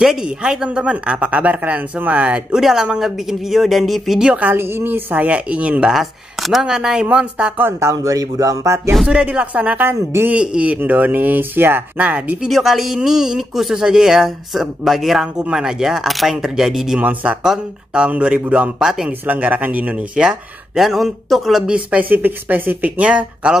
Jadi, hai teman-teman, apa kabar kalian semua? Udah lama nggak bikin video dan di video kali ini saya ingin bahas mengenai Monstercon tahun 2024 yang sudah dilaksanakan di Indonesia. Nah, di video kali ini ini khusus saja ya sebagai rangkuman aja apa yang terjadi di Monstercon tahun 2024 yang diselenggarakan di Indonesia dan untuk lebih spesifik-spesifiknya kalau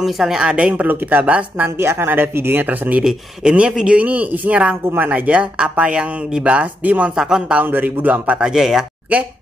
misalnya ada yang perlu kita bahas nanti akan ada videonya tersendiri. Intinya video ini isinya rangkuman aja apa yang dibahas di Monstercon tahun 2024 aja ya. Oke,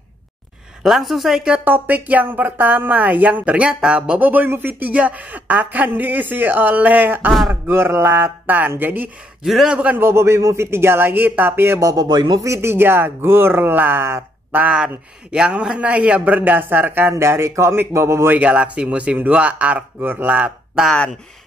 Langsung saya ke topik yang pertama yang ternyata Bobo Boy Movie 3 akan diisi oleh Argur Latan. Jadi judulnya bukan Bobo Boy Movie 3 lagi tapi Bobo Boy Movie 3 Gurlatan. Yang mana ya berdasarkan dari komik Bobo Boy Galaxy musim 2 Argur Latan.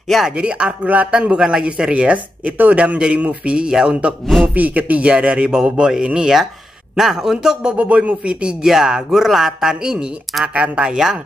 Ya, jadi Gurlatan bukan lagi serius, itu udah menjadi movie ya untuk movie ketiga dari Bobo Boy ini ya. Nah, untuk Bobo Boy Movie 3 Gurlatan ini akan tayang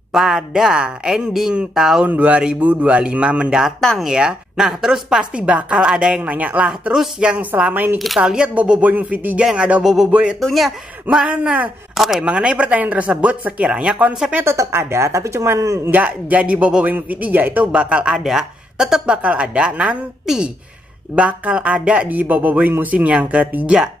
pada ending tahun 2025 mendatang ya. Nah, terus pasti bakal ada yang nanya, lah terus yang selama ini kita lihat Bobo Boy Movie 3 yang ada Bobo Boy itunya mana? Oke, mengenai pertanyaan tersebut sekiranya konsepnya tetap ada, tapi cuman nggak jadi Bobo Boy Movie 3 itu bakal ada, tetap bakal ada nanti bakal ada di Boboiboy musim yang ketiga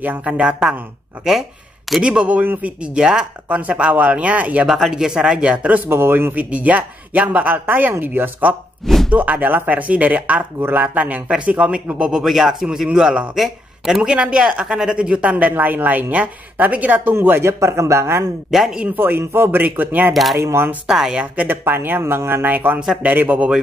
yang akan datang. Oke? Jadi Boboiboy Movie 3 konsep awalnya ya bakal digeser aja. Terus Boboiboy Movie 3 yang bakal tayang di bioskop itu adalah versi dari Art Gurlatan yang versi komik Boboiboy Galaxy musim 2 loh, oke? Okay? Dan mungkin nanti akan ada kejutan dan lain-lainnya. Tapi kita tunggu aja perkembangan dan info-info berikutnya dari Monster ya. Ke depannya mengenai konsep dari Boboiboy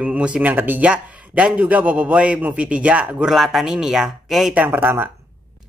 musim yang ketiga dan juga Bobo Boy Movie 3 Gurlatan ini ya. Oke, itu yang pertama.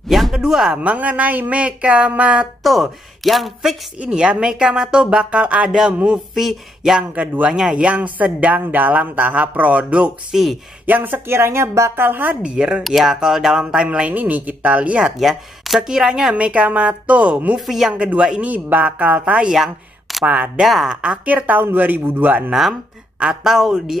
Yang kedua, mengenai Mekamato. Yang fix ini ya, Mekamato bakal ada movie yang keduanya yang sedang dalam tahap produksi. Yang sekiranya bakal hadir, ya kalau dalam timeline ini kita lihat ya. Sekiranya Mekamato movie yang kedua ini bakal tayang pada akhir tahun 2026 atau di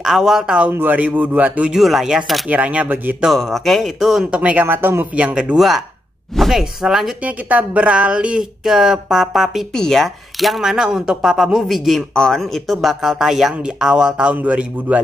awal tahun 2027 lah ya sekiranya begitu. Oke, itu untuk Megamato movie yang kedua. Oke, selanjutnya kita beralih ke Papa Pipi ya. Yang mana untuk Papa Movie Game On itu bakal tayang di awal tahun 2025.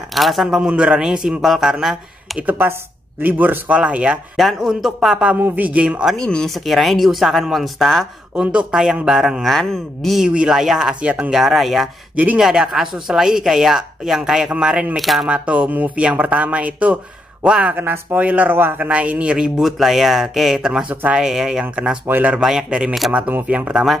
Alasan pemundurannya simpel karena itu pas libur sekolah ya. Dan untuk Papa Movie Game On ini sekiranya diusahakan Monster untuk tayang barengan di wilayah Asia Tenggara ya. Jadi nggak ada kasus lagi kayak yang kayak kemarin Mekamato movie yang pertama itu Wah kena spoiler, wah kena ini ribut lah ya Oke termasuk saya ya yang kena spoiler banyak dari Mekamato movie yang pertama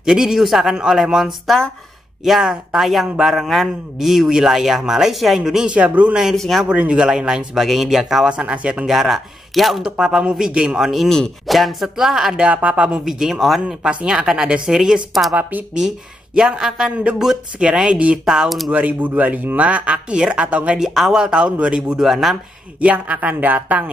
Jadi diusahakan oleh Monster ya tayang barengan di wilayah Malaysia, Indonesia, Brunei, di Singapura dan juga lain-lain sebagainya di kawasan Asia Tenggara. Ya untuk Papa Movie Game On ini. Dan setelah ada Papa Movie Game On, pastinya akan ada series Papa Pipi yang akan debut sekiranya di tahun 2025 akhir atau enggak di awal tahun 2026 yang akan datang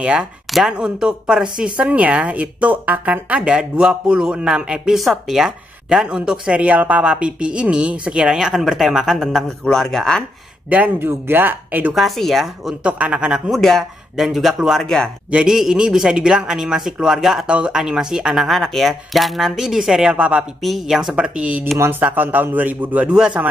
ya. Dan untuk per seasonnya itu akan ada 26 episode ya. Dan untuk serial Papa Pipi ini sekiranya akan bertemakan tentang kekeluargaan dan juga edukasi ya untuk anak-anak muda dan juga keluarga. Jadi ini bisa dibilang animasi keluarga atau animasi anak-anak ya. Dan nanti di serial Papa Pipi yang seperti di Monstercon tahun 2022 sama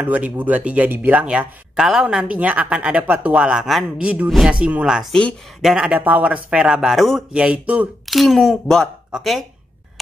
2023 dibilang ya, kalau nantinya akan ada petualangan di dunia simulasi dan ada power sfera baru yaitu Kimu Bot. Oke? Okay?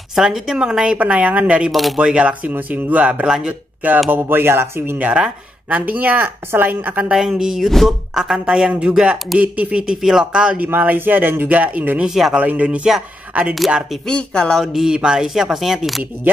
Selanjutnya mengenai penayangan dari Bobo Boy Galaxy musim 2 Berlanjut ke Bobo Boy Galaxy Windara. Nantinya selain akan tayang di YouTube Akan tayang juga di TV-TV lokal di Malaysia dan juga Indonesia. Kalau Indonesia ada di RTV Kalau di Malaysia pastinya TV3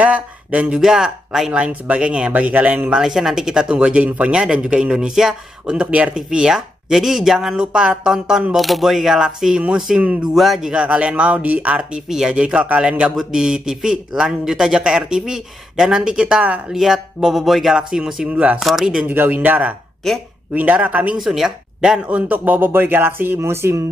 Dan juga lain-lain sebagainya ya. Bagi kalian di Malaysia nanti kita tunggu aja infonya Dan juga Indonesia untuk di RTV ya jadi jangan lupa tonton Bobo Boy Galaxy musim 2 jika kalian mau di RTV ya. Jadi kalau kalian gabut di TV, lanjut aja ke RTV dan nanti kita lihat Bobo Boy Galaxy musim 2. Sorry dan juga Windara. Oke, Windara coming soon ya. Dan untuk Bobo Boy Galaxy musim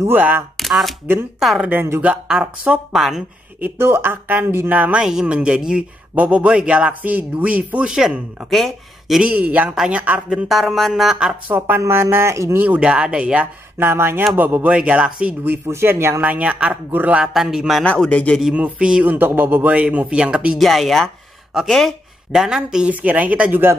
2 Ark Gentar dan juga Ark Sopan itu akan dinamai menjadi Boboiboy Galaxy Dwi Fusion, oke? Okay? Jadi yang tanya Ark Gentar mana, Ark Sopan mana, ini udah ada ya. Namanya Boboiboy Galaxy Dwi Fusion. Yang nanya Ark Gurlatan di mana udah jadi movie untuk Boboiboy movie yang ketiga ya. Oke? Okay? Dan nanti sekiranya kita juga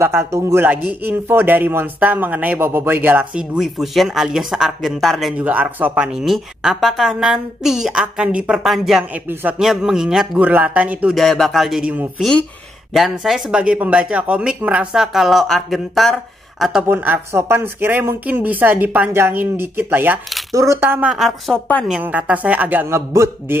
bakal tunggu lagi info dari Monster mengenai Boboiboy Galaxy Dwi Fusion alias Ark Gentar dan juga Ark Sopan ini. Apakah nanti akan diperpanjang episodenya mengingat Gurlatan itu udah bakal jadi movie? Dan saya sebagai pembaca komik merasa kalau Ark Gentar ataupun Ark Sopan sekiranya mungkin bisa dipanjangin dikit lah ya. Terutama Ark Sopan yang kata saya agak ngebut di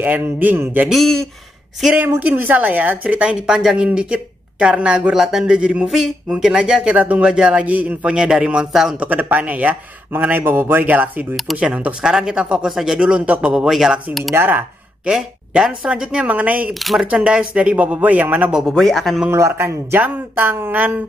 ending. Jadi sekiranya mungkin bisa lah ya ceritanya dipanjangin dikit karena Gurlatan udah jadi movie, mungkin aja kita tunggu aja lagi infonya dari Monster untuk ke depannya ya mengenai Boboiboy Galaxy Dwi Fusion. Untuk sekarang kita fokus saja dulu untuk Boboiboy Galaxy Windara, oke? Okay? Dan selanjutnya mengenai merchandise dari Boboiboy yang mana Boboiboy akan mengeluarkan jam tangan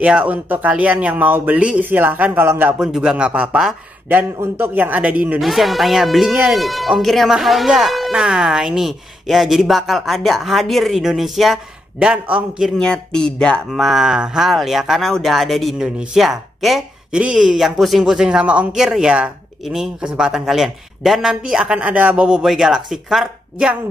ya untuk kalian yang mau beli silahkan kalau nggak pun juga nggak apa-apa dan untuk yang ada di Indonesia yang tanya belinya ongkirnya mahal nggak nah ini ya jadi bakal ada hadir di Indonesia dan ongkirnya tidak mahal ya karena udah ada di Indonesia oke? Jadi yang pusing-pusing sama ongkir ya ini kesempatan kalian. Dan nanti akan ada Bobo Boy Galaxy Card yang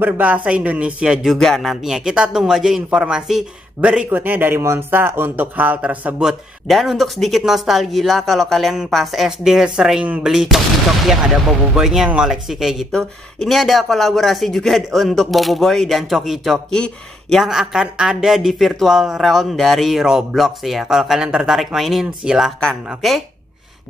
berbahasa Indonesia juga nantinya. Kita tunggu aja informasi berikutnya dari Monster untuk hal tersebut. Dan untuk sedikit nostalgia kalau kalian pas SD sering beli coki-coki yang ada Bobo Boy-nya ngoleksi kayak gitu. Ini ada kolaborasi juga untuk Bobo Boy dan coki-coki yang akan ada di virtual realm dari Roblox ya. Kalau kalian tertarik mainin silahkan, oke? Okay?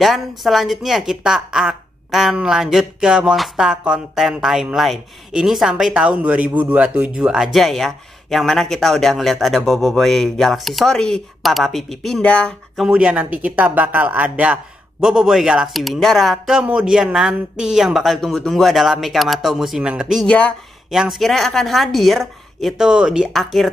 Dan selanjutnya kita akan lanjut ke Monster Content Timeline. Ini sampai tahun 2027 aja ya. Yang mana kita udah ngeliat ada Bobo Boy Galaxy Sorry, Papa Pipi pindah, kemudian nanti kita bakal ada Bobo Boy Galaxy Windara, kemudian nanti yang bakal tunggu-tunggu adalah Mekamato musim yang ketiga yang sekiranya akan hadir itu di akhir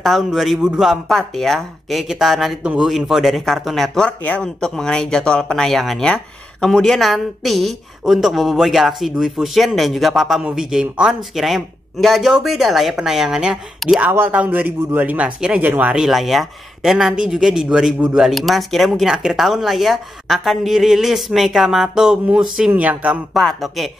tahun 2024 ya. Oke, kita nanti tunggu info dari Cartoon Network ya untuk mengenai jadwal penayangannya. Kemudian nanti untuk Bobo Boy Galaxy Dui Fusion dan juga Papa Movie Game On sekiranya nggak jauh beda lah ya penayangannya. Di awal tahun 2025 sekiranya Januari lah ya. Dan nanti juga di 2025 sekiranya mungkin akhir tahun lah ya akan dirilis Mekamato musim yang keempat. Oke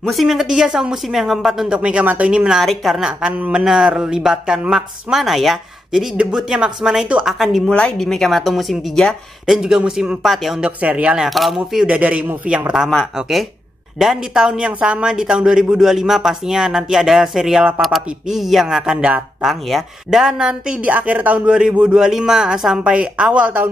musim yang ketiga sama musim yang keempat untuk Mekamato ini menarik karena akan menerlibatkan Max Mana ya. Jadi debutnya Max Mana itu akan dimulai di Mekamato musim 3 dan juga musim 4 ya untuk serialnya. Kalau movie udah dari movie yang pertama oke dan di tahun yang sama di tahun 2025 pastinya nanti ada serial Papa Pipi yang akan datang ya. Dan nanti di akhir tahun 2025 sampai awal tahun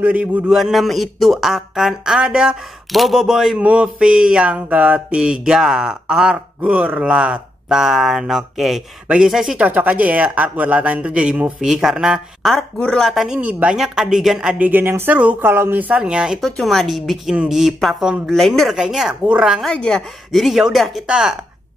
2026 itu akan ada Bobo Boy movie yang ketiga Argurlat. Gurlatan. Oke, okay. bagi saya sih cocok aja ya Ark Gurlatan itu jadi movie karena Ark Gurlatan ini banyak adegan-adegan yang seru kalau misalnya itu cuma dibikin di platform Blender kayaknya kurang aja. Jadi ya udah kita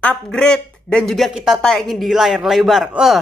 upgrade dan juga kita tayangin di layar lebar. Eh,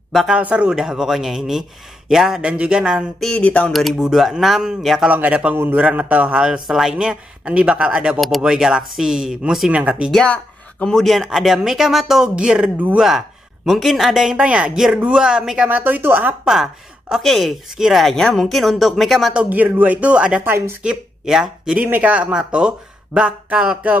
bakal seru dah pokoknya ini ya dan juga nanti di tahun 2026 ya kalau nggak ada pengunduran atau hal selainnya nanti bakal ada Bobo Boy Galaxy musim yang ketiga Kemudian ada Mekamato Gear 2. Mungkin ada yang tanya, Gear 2 Mekamato itu apa? Oke, sekiranya mungkin untuk Mekamato Gear 2 itu ada time skip ya. Jadi Mekamato bakal ke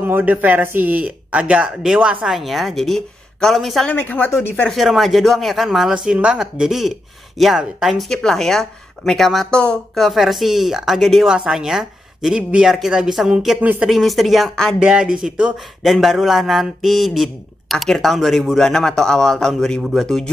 mode versi agak dewasanya. Jadi kalau misalnya Mekamato di versi remaja doang ya kan malesin banget. Jadi ya time skip lah ya. Mekamato ke versi agak dewasanya jadi biar kita bisa ngungkit misteri-misteri yang ada di situ dan barulah nanti di akhir tahun 2026 atau awal tahun 2027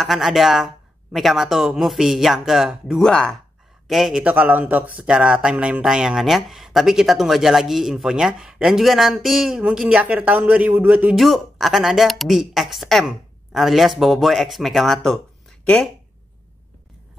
akan ada Mekamato movie yang kedua. Oke, itu kalau untuk secara timeline tayangannya. Tapi kita tunggu aja lagi infonya. Dan juga nanti mungkin di akhir tahun 2027 akan ada BXM alias Bobo Boy X Mekamato. Oke,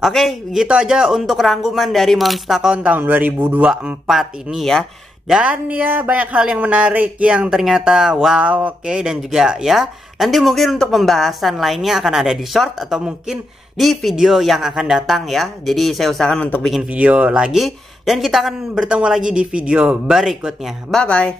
Oke, gitu aja untuk rangkuman dari Monstercon tahun 2024 ini ya. Dan ya banyak hal yang menarik yang ternyata wow oke okay, dan juga ya nanti mungkin untuk pembahasan lainnya akan ada di short atau mungkin di video yang akan datang ya. Jadi saya usahakan untuk bikin video lagi dan kita akan bertemu lagi di video berikutnya. Bye bye.